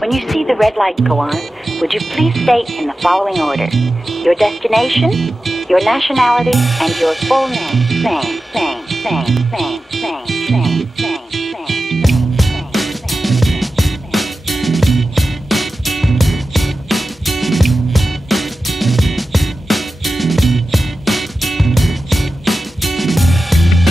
When you see the red light go on, would you please state in the following order your destination, your nationality, and your full name? Name, name, name, name,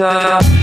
memories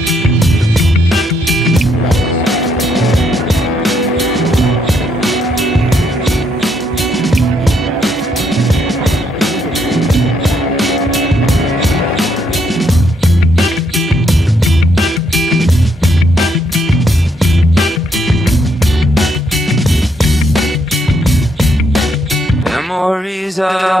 memories are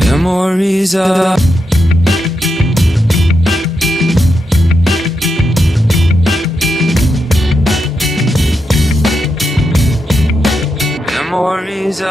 memories are memories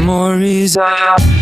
memories are